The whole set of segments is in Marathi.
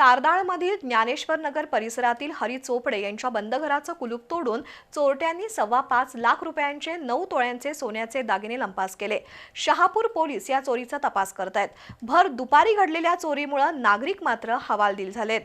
तारदाळमधील ज्ञानेश्वर नगर परिसरातील हरी चोपडे यांच्या बंद घराचं कुलूप तोडून चोरट्यांनी सव्वा पाच लाख रुपयांचे नऊ तोळ्यांचे सोन्याचे दागिने लंपास केले. शहापूर पोलीस या चोरीचा तपास करत आहेत भर दुपारी घडलेल्या चोरीमुळे नागरिक मात्र हवालदिल झालेत.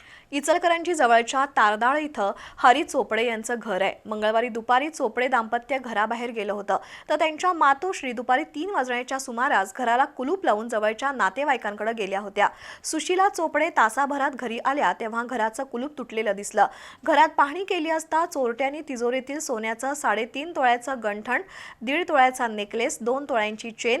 इचलकरांची जवळच्या तारदाळ इथं हरी चोपडे यांचं घर आहे. मंगळवारी दुपारी चोपडे दाम्पत्य घराबाहेर गेलं होतं. तर त्यांच्या मातोश्री दुपारी तीन वाजण्याच्या सुमारास घराला कुलूप लावून जवळच्या नातेवाईकांकडे गेल्या होत्या. सुशीला चोपडे तासाभरात घरी आल्या तेव्हा घराचं कुलूप तुटलेलं दिसलं. घरात पाहणी केली असता चोरट्यांनी तिजोरीतील सोन्याचं साडेतीन तोळ्याचं गंठण दीड तोळ्याचा नेकलेस दोन तोळ्यांची चेन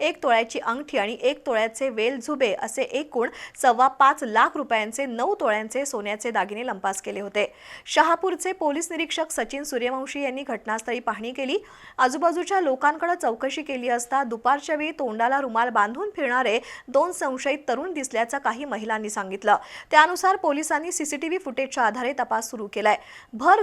एक तोळ्याची अंगठी आणि एक तोळ्याचे वेल झुबे असे एकूण सव्वा पाच लाख रुपयांचे नऊ तोळ्यांचे सोन्याचे दागिने लंपास केले होते. शहापूरचे पोलीस निरीक्षक सचिन सूर्यवंशी यांनी घटनास्थळी पाहणी केली. आजूबाजूच्या लोकांकडे चौकशी केली असता दुपारच्या वेळी तोंडाला रुमाल बांधून फिरणारे दोन संशयित तरुण दिसल्याचं काही महिलांनी सांगितलं. त्यानुसार पोलिसांनी सीसीटीव्ही फुटेजच्या आधारे तपास सुरू केलाय. भर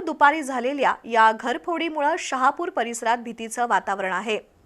दुपारी झालेल्या या घरफोडीमुळे शहापूर परिसरात भीतीचं वातावरण आहे.